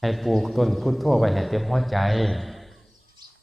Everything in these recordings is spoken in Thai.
ให้ปลูกต้นพุทโธไว้ให้เต็มหัวใจ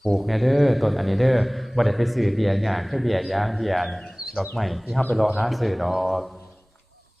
ปลูกแน่เด้อต้นอันนี้เด้อบ่ได้ไปซื้อเบียร์หยางคือเบียร์ยางเบียร์ดอกไม้ที่เฮาไปรอหาซื้อดอก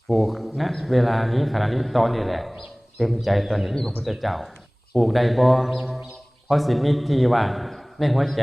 ปลูกณเวลานี้ขณะนี้ตอนนี้แหละ เต็มใจตอนนี้มีพระพุทธเจ้าปลูกได้บ่เพราะสิมีทีว่างในหัวใจ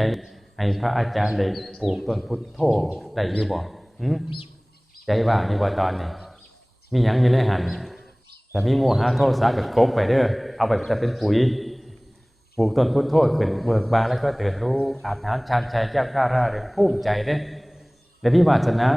ให้พระอาจารย์ได้ปลูกต้นพุทโธได้อยู่บ่ใจว่างอยู่บ่ตอนนี้มีหยังอยู่ในหัน แต่มีโมหะโทษสากับกบไปเด้อเอาไปจะเป็นปุ๋ยปลูกต้นพุทโธขึ้นเบิกบานแล้วก็ตื่นรู้อาบน้ำชานชัยแก้วก้าราเริงภูมิใจเด้ได้วิวาสนา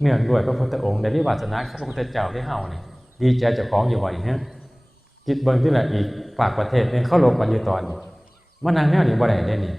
เนื่องด้วยพระพุทธองค์ได้วิวาสนาข้าพระพุทธเจ้าได้เฮาเนี่ยดีใจเจ้าของอยู่บ่นี่ฮะคิดเบิ่งที่ละอีกฝากประเทศเนี่ยเขาลบกันอยู่ตอนมานางแนวนี้บ่ได้เด้นี่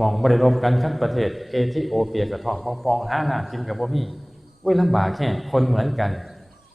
มองบ่ได้ลบกันทั้งประเทศเอธิโอเปียกับท้องฟองๆหาน้ำกินกับบ่มีอุ้ยลำบากแค่คนเหมือนกัน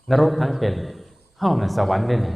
นรกทั้งเป็นเฮาน่ะสวรรค์เด้นี่